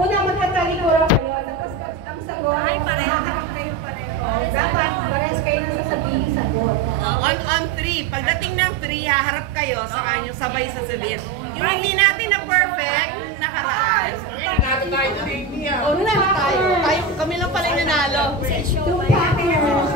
Una, magkatalikura kayo. Tapos ang sagot, Ay, pareho kayo pareho. Dapat parehas kayo na sasabihin sagot. On on three. Pagdating ng three, haharap kayo sa kanyang sabay sasabihin. Yung hindi natin na perfect, nakaraan. O, una na tayo. Tayo, kami lang pala yung nanalo. Two partners.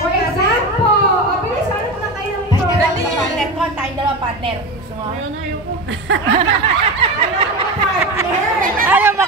For example, o, bilis, hanap na kayo ng Dali. Partner ko, dalawang partner. Gusto mo?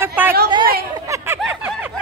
Ayaw makipartner.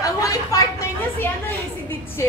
Ang huling partner niya si ano eh, si Ditche.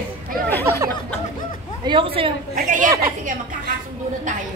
Ayoko sa'yo. Ay, kaya na, sige, magkakasundo na tayo.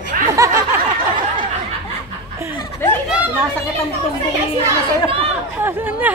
Sumasakit ang tumbong ni ano sa'yo. Ano na?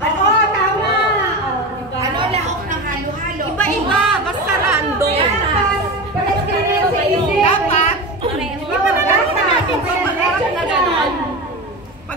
Oo, tama. O, diba? Ano lahok ng halo-halo? Iba-iba, basta random. Dapat, parehas kayo na sa isip. Dapat, Iba ba dapat? pagharap na gano'n.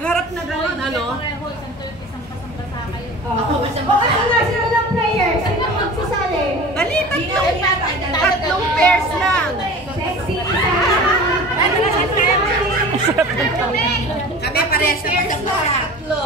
Pagharap na gano'n, ano? Ako, o, ano nga sila ng players? Sino magsasali? Dali, tatlong, tatlong pairs lang. Sexy isa. Kami parehas na magdagdasa. Tatlo.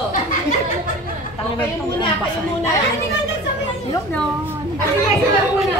Kayo muna, kayo muna. Ilok nun. Sige, sila muna.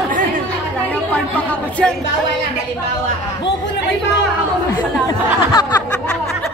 Ayaw pan pa ka ba dyan? Halimbawa lang, halimbawa ah. Bobo na Ay, ba? Ako magsalala.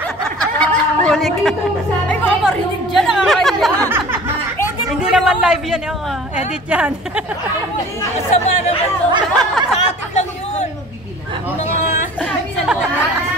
Huli ka. Ay, baka marinig dyan. Nakakaya. Hindi naman live yan. Uh, edit yan. Kasama naman to. Sa atin lang yun. Yung mga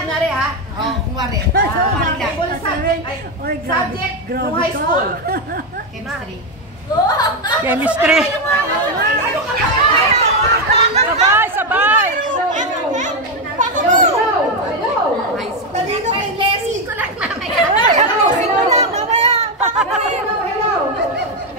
Kunwari ha? Oo, kunwari. Kunwari. Subject, nung high school. Chemistry. chemistry. Sabay,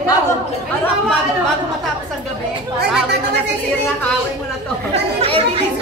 Bago, ano, bago, bago matapos ang gabi, kawin mo na si Irna, kawin mo na to. Eh, bilis.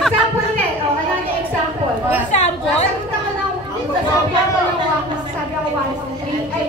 Example ulit. O, ano yung example? Example? Sasagot ako ng, sasabi ako ng masasabi ako one, two, three, ay,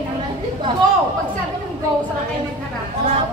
go. Pag sabi ng go, sa akin nagharap.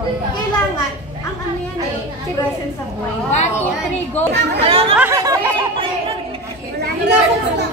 Kailangan, ang ano yan eh, presence of mind. go.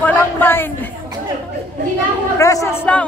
Walang mind. Na ako Presence lang.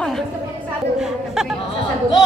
Go!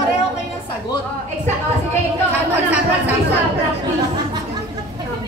pareho kayo ng sagot. Oh, exa- oh, sige, ikaw. Ano sample, practice ah.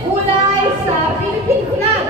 Kulay sa Philippine flag.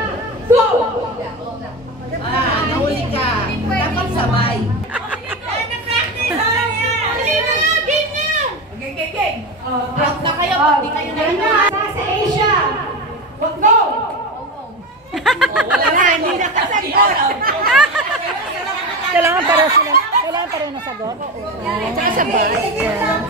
Go! Ah, nahuli ka. Dapat sabay. Oh, Out na kayo, oh, pag di kayo na. Nasa Asia. Go? Wala hindi na kasagot. Kailangan pareho sila. Kailangan pareho na sagot. Tsaka sabay.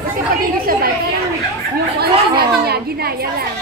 Kasi pag hindi sabay, yung ano sinabi niya, ginaya lang.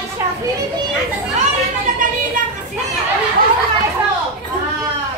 Ah,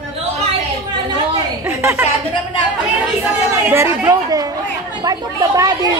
ng content. Masyado naman ako. Very broad eh. Part of the body.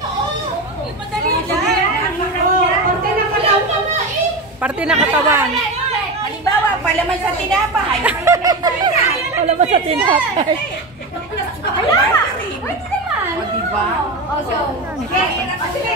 Oh, parte na katawan. Parte na katawan. Halimbawa, palaman sa tinapay. Wala ba sa tinapay? Pwede naman. O, diba? Oh, so, okay. Oh, sige.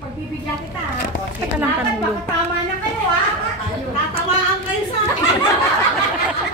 Pagbibigyan kita, ha? Teka lang Dapat kanulo. makatama na kayo, ha? Tatawaan kayo sa akin.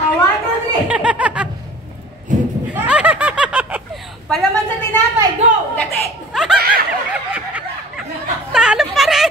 Oh, two, three. Palaman sa tinapay, go! Dati! Talo pa rin!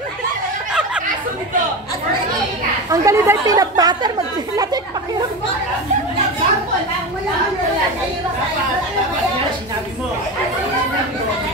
Ang galing dahil peanut butter, mag-latik pa kayo.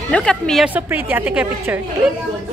Look at me, you're so pretty. Ate ko yung picture.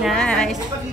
Nice. Yan,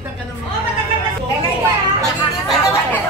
eh.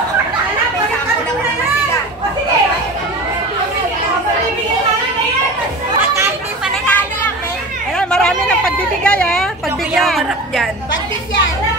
Ayan, marami ng pagbibigay ha. Pagbigyan. Harap dyan. Bakit yan?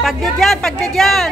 Pagbigyan, pagbigyan.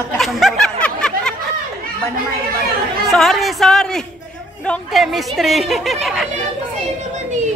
magkasundo tayo. Iba naman, iba naman. Sorry, sorry. Wrong chemistry.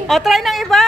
o, try ng iba.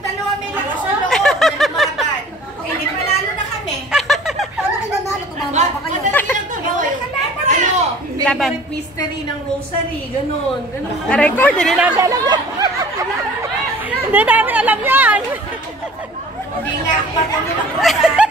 Dalawa may nakasunod na lumatan. Hindi panalo na kami. Paano kinanalo? Tumama pa kayo. Madali lang Laban. Mystery ng rosary. Ganun. Ganun. Na-record. Hindi namin alam yan. Hindi namin alam yan. Hindi nga pa kami rosary.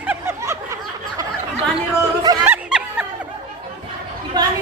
Iba ni Roro sa akin. Iba ni.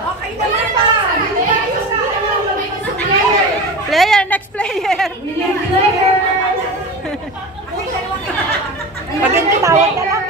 Okay naman ba? Player, next player. Pag hindi tawag ka lang.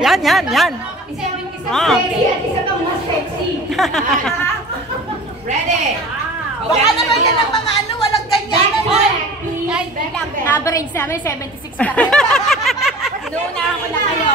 Yan, yan, yan. Isa yung isang Ah. sexy at isa pang mas sexy. Baka naman yan ang mga ano, walang ganyan. Average namin, 76 pa kayo. Doon ako na kayo.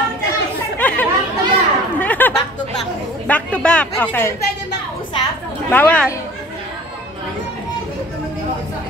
Back to back. Back to back. Okay. Pwede mag-usap? Bawal.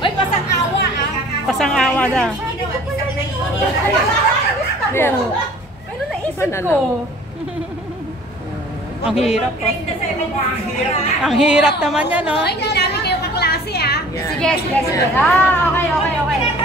Uy, pasang awa ah. Pasang awa na. Pero naisip ko. Ang hirap po. Ang hirap naman yan, no? Ay, hindi namin kayo kaklase ah. Sige, sige, sige. Ah, okay, okay, okay.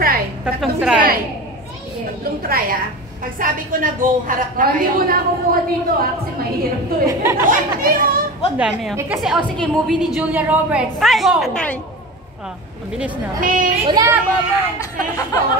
Try. Tatlong try. Tatlong try ha. Pag sabi ko na go, harap na Oh, Hindi kayo. mo na ako kuha dito ah, kasi mahirap to eh. Oy, hindi oh. Ang dami, oh. Eh kasi, oh sige, movie ni Julia Roberts. Ay! Go! Atay! Oh, mabilis na. Wala, Bobo!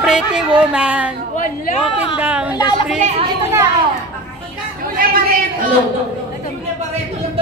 Pretty woman. Wala. Walking down the Wala, street. oh, ito na, oh. Julia Barreto. Julia Barreto yung.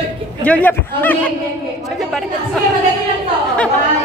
Julia. Okay, okay, okay. Julia Barreto. Sige, madali lang to. One.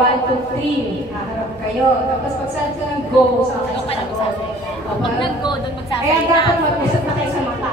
1, 2, 3, haharap kayo. Tapos pag saan ka ng go, sa akin sa sagot. Pag nag-go, doon magsasalita. Kaya dapat mag-usap na kayo sa mata.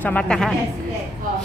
Sa mata, ha? Yes, yes. Oh.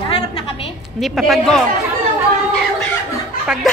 Naharap na kami? Hindi pa, pag go. Pag go.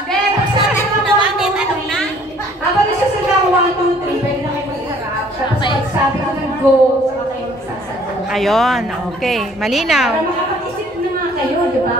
Hindi, ng 1, 2, 3. Habang siya sa 1, 2, 3, pwede na kayo magharap. Tapos pag sabi ko ng go, sa akin sasagot. Ayun, okay. Malinaw. Para makapag-isip naman kayo, di ba?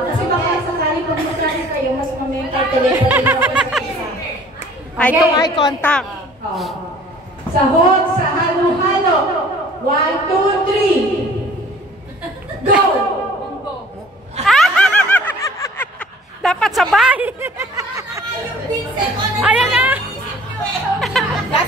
Ako sa isa. Eye to eye contact. Oo. Sahod sa halo-halo. One, two, three. Go! Dapat sabay. Ayan na.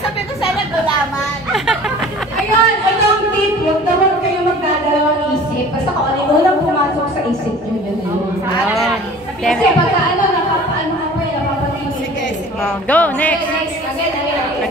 Sabi ko sana gulaman.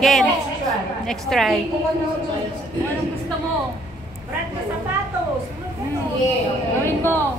Again. Next try. Ano, Anong gusto mo? Sige, okay. Gawin mo.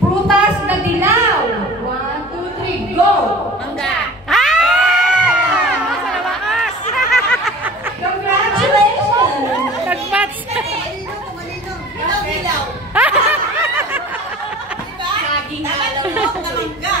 Prutas na dilaw. One, two, three, go! Mangga. Ah! Sa wakas. Congratulations! Nag-match. Malino, malino. Ilaw, ilaw. Diba? Dapat tulog na mangga.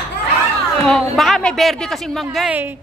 Oh, baka may verde kasing mangga eh.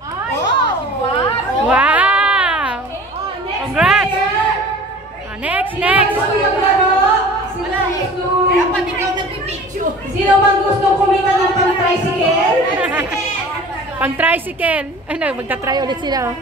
Wow! Oh, next Congrats! Oh, next, next. Gusto yung laro? Sino gusto? Dapat ikaw nagpipicture. Sino man gusto kumita ng pang-tricycle? Pang tricycle. Ay, na, magta-try ulit sila. oh.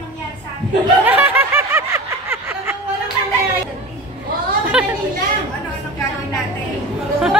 Oo, madali lang. Ano, anong gagawin natin? Oo,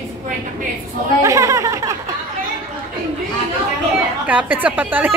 Okay. Kapit sa patali.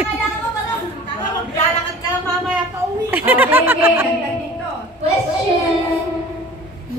Maglalakad ka lang mamaya pa uwi. Okay. Question.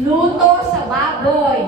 Luto sa baboy.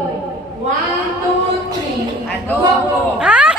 1, 2, 3. Adobo. Ah!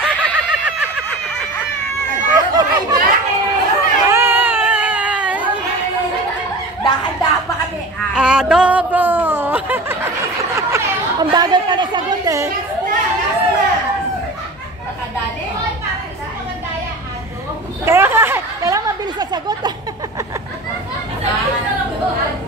Dahan-dahan pa kami. Ah. Adobo! Ang bagal ka na sagot eh. Kaya nga, kaya mabilis sa sagot.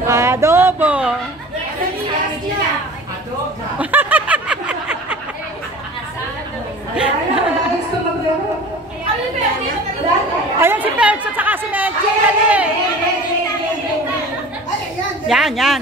Adobo! Ayan si Perch at saka si Menchi. Dali. Yan, yan.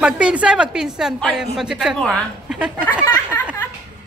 Magpinsan, magpinsan pa yung konsepsyon. mo ha.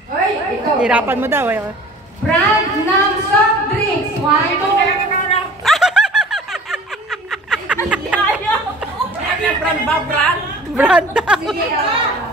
Hoy, ikaw. Hirapan mo daw. eh. Brand ng soft drinks. One, two, Brand ba, brand? Brand. Sige, ah.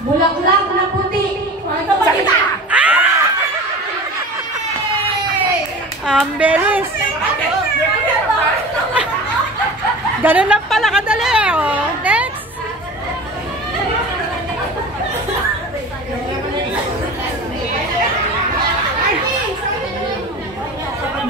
Bulaklak na puti. Ano ba kita? Ang bilis. Ganun lang pala kadali. Oh. Next.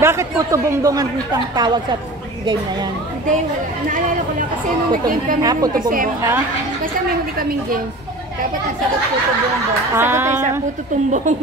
Bakit puto bongbongan ang tawag sa game na yan? Hindi. Naalala ko lang kasi nung nag-game kami ah, December. ah? Basta may huli kaming game. Dapat ang sagot puto bongbong. Ang sagot ay Ah. sa puto tumbong.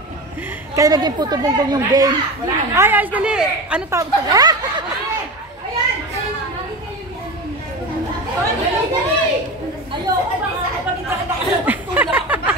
Kaya naging puto bongbong yung game. Ay, ay, dali. Ano tawag sa Ah! Ayoko ba nga kapag hindi ako nakakatulak ako pa.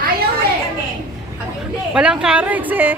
Ayaw eh. Walang courage eh.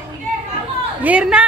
Year na.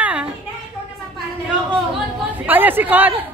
Ayan si Con.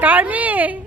Carmi.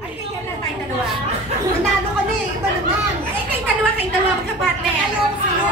Nanalo ka na eh, iba naman. Eh, kayong dalawa, kayong dalawa magkapatne. Ayaw ko sa'yo.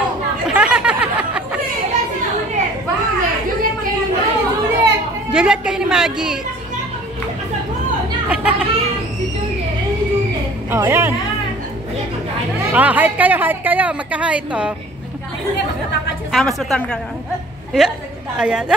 Juliet, kayo naman. Juliet. Juliet kayo ni Maggie. Oh, yan. Ah, height kayo, height kayo. Magka-height, oh. Ah, mas matangkad. Yeah. Ayan.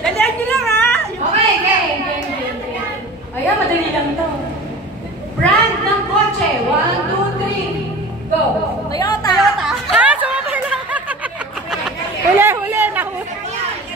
Dalihan nyo lang ha. Okay, game, game, game. Ayan, madali lang to. Brand ng kotse. One, two, three. Go. Toyota. Toyota. ah, sumabay lang. huli, huli. Nahu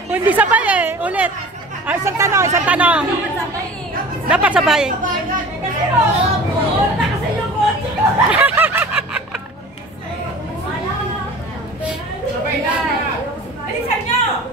Hindi sabay eh. Ulit. Ah, isang tanong, isang tanong. Dapat sabay. Kasi yung kotse ko. Bilisan nyo.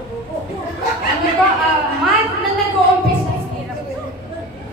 Ano ba, ah, month.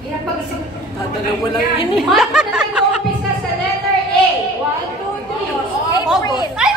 Hirap pag-isip. Tatalawa lang yun. Month na nag-uumpisa sa letter A. One, two, three. April. Ay!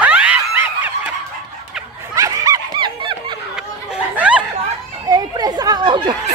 April saka August.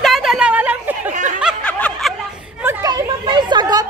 Dadalawa lang. Magkaiba pa yung sagot.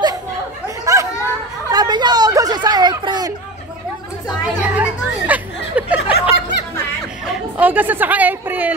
Sabi niya August sa April. August at saka April.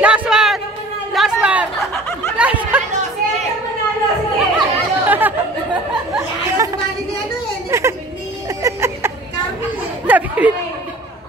Last one. Last one. Last one. Nabibig.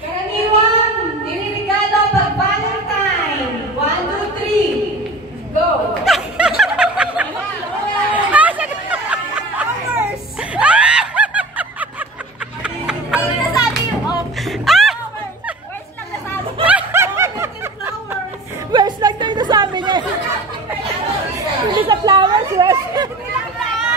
Karaniwang nililigado pag Valentine. One, two, three. Go. Ah,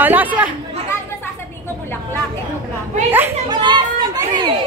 Oh, last one. Magkano ba sasabihin ko bulaklak eh? Pwede naman. Three.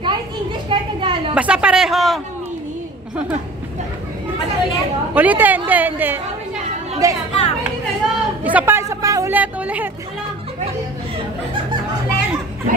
Kahit English, kahit Tagalog. Basta pareho. Ulitin, hindi, hindi. Hindi. Isa pa, isa pa, ulit, ulit.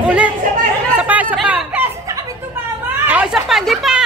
Ulit. Isa pa, isa pa. Beses na kami tumama! Oh, isa pa, hindi pa.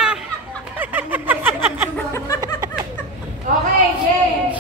Okay, James.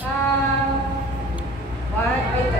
Ah, what? Wait.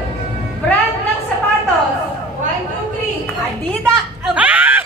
Brand ng sapatos. One, two, Adida! Ah!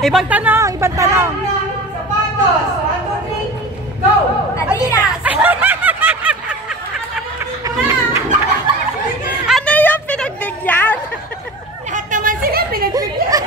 Ibang tanong, ibang tanong. Sapatos. One, two, three. Go. Adidas! Ano yung pinagbigyan? Lahat naman sila pinagbigyan.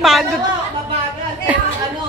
Pagod. Mabagal. Pero ano?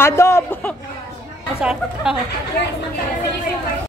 Adobo. Asa?